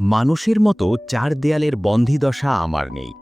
মানুষের মতো চার দেয়ালের বন্ধিদশা আমার নেই।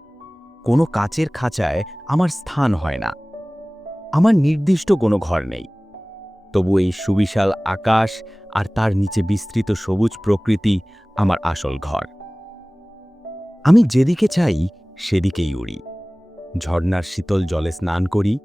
কোনো কাচের খাঁচায় আমার স্থান হয় না। আমার নির্দিষ্ট কোনো ঘর নেই। তবু এই সুবিশাল আকাশ আর তার নিচে বিস্তৃত সবুজ প্রকৃতি আমার আসল ঘর। আমি যেদিকে চাই, সেদিকেই উড়ি। ঝর্ণার শীতল জলে স্নান করি,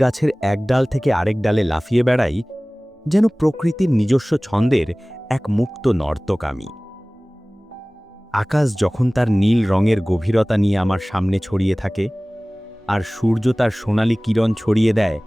গাছের এক ডাল থেকে আরেক ডালে লাফিয়ে বেড়াই, যেন প্রকৃতির নিজস্ব ছন্দের এক মুক্ত নর্তক আমি। আকাশ যখন তার নীল রঙের গভীরতা নিয়ে আমার সামনে ছড়িয়ে থাকে আর সূর্য তার সোনালি কিরণ ছড়িয়ে দেয়,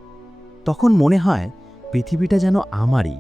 তখন মনে হয় পৃথিবীটা যেন আমারই,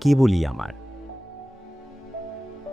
কেবলই আমার।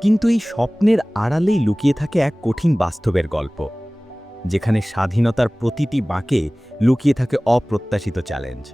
কিন্তু এই স্বপ্নের আড়ালেই লুকিয়ে থাকে এক কঠিন বাস্তবের গল্প, যেখানে স্বাধীনতার প্রতিটি বাঁকে লুকিয়ে থাকে অপ্রত্যাশিত চ্যালেঞ্জ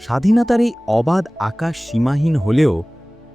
স্বাধীনতার এই অবাধ আকাশ সীমাহীন হলেও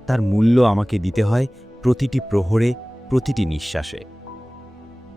তার মূল্য আমাকে দিতে হয় প্রতিটি প্রহরে, প্রতিটি নিঃশ্বাসে।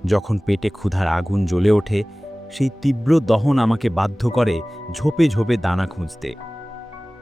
যখন পেটে ক্ষুধার আগুন জ্বলে ওঠে, সেই তীব্র দহন আমাকে বাধ্য করে ঝোপে ঝোপে দানা খুঁজতে।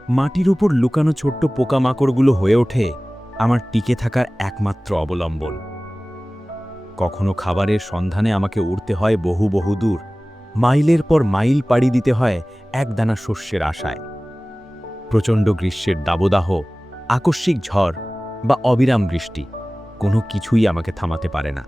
মাটির উপর লুকানো ছোট্ট পোকামাকড়গুলো হয়ে ওঠে আমার টিকে থাকার একমাত্র অবলম্বন। কখনো খাবারের সন্ধানে আমাকে উড়তে হয় বহু বহু দূর। মাইলের পর মাইল পাড়ি দিতে হয় এক দানা শস্যের আশায়। প্রচণ্ড গ্রীষ্মের দাবদাহ, আকস্মিক ঝড় বা অবিরাম বৃষ্টি কোনো কিছুই আমাকে থামাতে পারে না।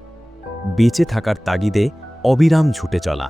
বেঁচে থাকার তাগিদে অবিরাম ছুটে চলা,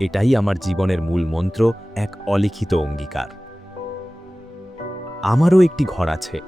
এটাই আমার জীবনের মূল মন্ত্র, এক অলিখিত অঙ্গীকার। আমারও একটি ঘর আছে।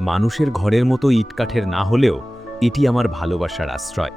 মানুষের ঘরের মতো ইটকাঠের না হলেও এটি আমার ভালোবাসার আশ্রয়।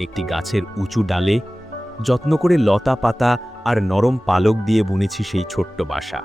একটি গাছের উঁচু ডালে যত্ন করে লতা পাতা আর নরম পালক দিয়ে বুনেছি সেই ছোট্ট বাসা।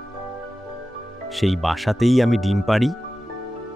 সেই বাসাতেই আমি ডিম পাড়ি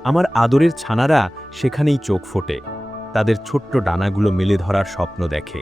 আমার আদরের ছানারা সেখানেই চোখ ফোটে। তাদের ছোট্ট ডানাগুলো মেলে ধরার স্বপ্ন দেখে।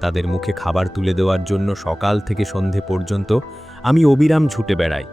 তাদের মুখে খাবার তুলে দেওয়ার জন্য সকাল থেকে সন্ধে পর্যন্ত আমি অবিরাম ছুটে বেড়াই।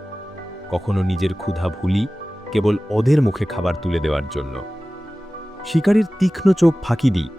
কখনো নিজের ক্ষুধা ভুলি, কেবল ওদের মুখে খাবার তুলে দেওয়ার জন্য। শিকারের তীক্ষ্ণ চোখ ফাঁকি দিই।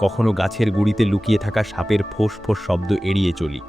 কখনো গাছের গুড়িতে লুকিয়ে থাকা সাপের ফোঁস ফোঁস শব্দ এড়িয়ে চলি।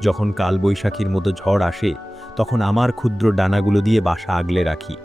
যখন কালবৈশাখীর মতো ঝড় আসে, তখন আমার ক্ষুদ্র ডানাগুলো দিয়ে বাসা আগলে রাখি।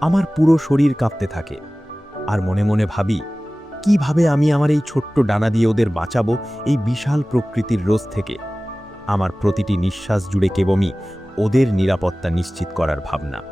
আমার পুরো শরীর কাঁপতে থাকে। আর মনে মনে ভাবি, কীভাবে আমি আমার এই ছোট্ট ডানা দিয়ে ওদের বাঁচাবো এই বিশাল প্রকৃতির রোজ থেকে? আমার প্রতিটি নিঃশ্বাস জুড়ে কেবমি ওদের নিরাপত্তা নিশ্চিত করার ভাবনা।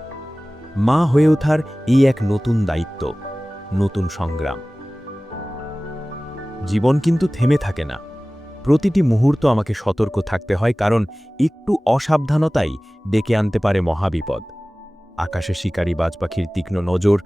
মা হয়ে ওঠার এই এক নতুন দায়িত্ব, নতুন সংগ্রাম। জীবন কিন্তু থেমে থাকে না। প্রতিটি মুহূর্ত আমাকে সতর্ক থাকতে হয় কারণ একটু অসাবধানতাই ডেকে আনতে পারে মহাবিপদ। আকাশে শিকারী বাজপাখির তীক্ষ্ণ নজর,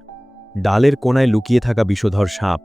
ডালের কোনায় লুকিয়ে থাকা বিষধর সাপ,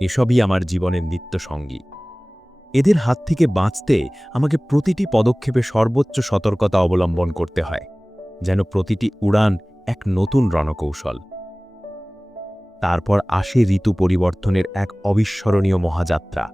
এসবই আমার জীবনের নিত্য সঙ্গী এদের হাত থেকে বাঁচতে আমাকে প্রতিটি পদক্ষেপে সর্বোচ্চ সতর্কতা অবলম্বন করতে হয়, যেন প্রতিটি উড়ান এক নতুন রণকৌশল। তারপর আসে ঋতু পরিবর্তনের এক অবিস্মরণীয় মহাযাত্রা।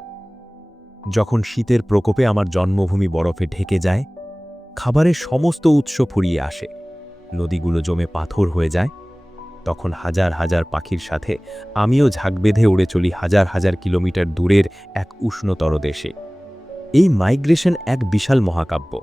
যখন শীতের প্রকোপে আমার জন্মভূমি বরফে ঢেকে যায়, খাবারের সমস্ত উৎস ফুরিয়ে আসে। নদীগুলো জমে পাথর হয়ে যায়। তখন হাজার হাজার পাখির সাথে আমিও ঝাঁক বেঁধে উড়ে চলি হাজার হাজার কিলোমিটার দূরের এক উষ্ণতর দেশে। এই মাইগ্রেশন এক বিশাল মহাকাব্য,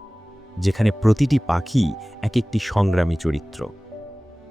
যেখানে প্রতিটি পাখি এক একটি সংগ্রামী চরিত্র।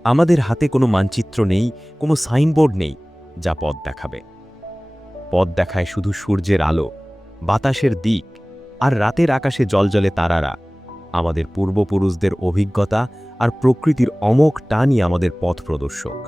আমাদের হাতে কোনো মানচিত্র নেই, কোনো সাইনবোর্ড নেই যা পথ দেখাবে। পথ দেখায় শুধু সূর্যের আলো, বাতাসের দিক আর রাতের আকাশে জলজলে তারারা। আমাদের পূর্বপুরুষদের অভিজ্ঞতা আর প্রকৃতির অমোক টানই আমাদের পথ প্রদর্শক।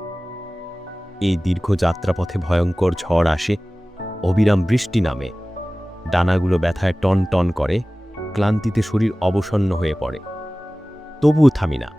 এই দীর্ঘ যাত্রাপথে ভয়ঙ্কর ঝড় আসে, অবিরাম বৃষ্টি নামে। ডানাগুলো ব্যথায় টন টন করে, ক্লান্তিতে শরীর অবসন্ন হয়ে পড়ে। তবুও থামি না,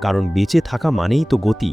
কারণ বেঁচে থাকা মানেই তো গতি,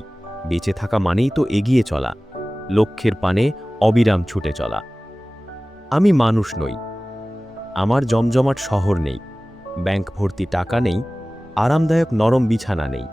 বেঁচে থাকা মানেই তো এগিয়ে চলা, লক্ষ্যের পানে অবিরাম ছুটে চলা। আমি মানুষ নই, আমার জমজমাট শহর নেই। ব্যাংক ভর্তি টাকা নেই, আরামদায়ক নরম বিছানা নেই।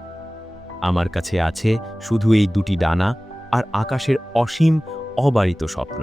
আমার কাছে আছে শুধু এই দুটি ডানা আর আকাশের অসীম, অবারিত স্বপ্ন।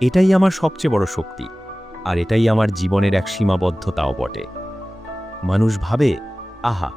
এটাই আমার সবচেয়ে বড় শক্তি, আর এটাই আমার জীবনের এক সীমাবদ্ধতাও বটে। মানুষ ভাবে, আহা,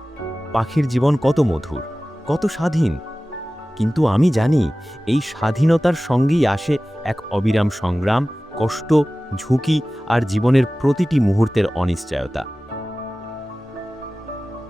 পাখির জীবন কত মধুর, কত স্বাধীন। কিন্তু আমি জানি, এই স্বাধীনতার সঙ্গেই আসে এক অবিরাম সংগ্রাম, কষ্ট ঝুঁকি আর জীবনের প্রতিটি মুহূর্তের অনিশ্চয়তা।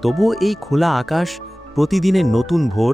তবুও এই খোলা আকাশ, প্রতিদিনের নতুন ভোর,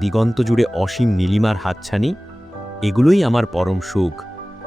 দিগন্ত জুড়ে অসীম নীলিমার হাতছানি, এগুলোই আমার পরম সুখ,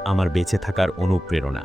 আমার বেঁচে থাকার অনুপ্রেরণা।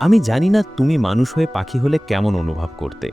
আমি জানি না তুমি মানুষ হয়ে পাখি হলে কেমন অনুভব করতে,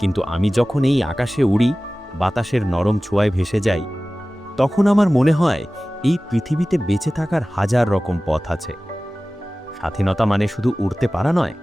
কিন্তু আমি যখন এই আকাশে উড়ি, বাতাসের নরম ছোঁয়ায় ভেসে যাই, তখন আমার মনে হয় এই পৃথিবীতে বেঁচে থাকার হাজার রকম পথ আছে। স্বাধীনতা মানে শুধু উড়তে পারা নয়,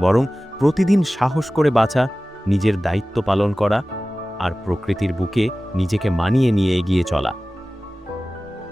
বরং প্রতিদিন সাহস করে বাঁচা, নিজের দায়িত্ব পালন করা আর প্রকৃতির বুকে নিজেকে মানিয়ে নিয়ে এগিয়ে চলা।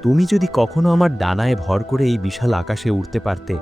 তুমি যদি কখনো আমার ডানায় ভর করে এই বিশাল আকাশে উঠতে পারতে,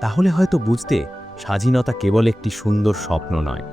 তাহলে হয়তো বুঝতে স্বাধীনতা কেবল একটি সুন্দর স্বপ্ন নয়,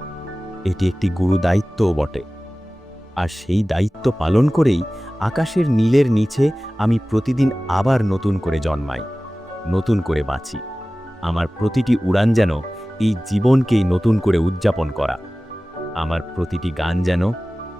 এটি একটি গুরু দায়িত্বও বটে। আর সেই দায়িত্ব পালন করেই আকাশের নীলের নিচে আমি প্রতিদিন আবার নতুন করে জন্মাই। নতুন করে বাঁচি। আমার প্রতিটি উড়ান যেন এই জীবনকেই নতুন করে উদযাপন করা। আমার প্রতিটি গান যেন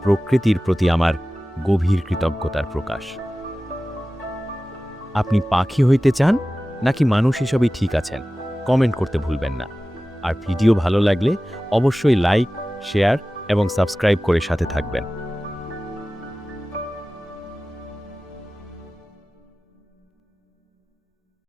প্রকৃতির প্রতি আমার গভীর কৃতজ্ঞতার প্রকাশ। আপনি পাখি হইতে চান নাকি মানুষ হিসেবেই ঠিক আছেন? কমেন্ট করতে ভুলবেন না। আর ভিডিও ভালো লাগলে অবশ্যই লাইক, শেয়ার এবং সাবস্ক্রাইব করে সাথে থাকবেন।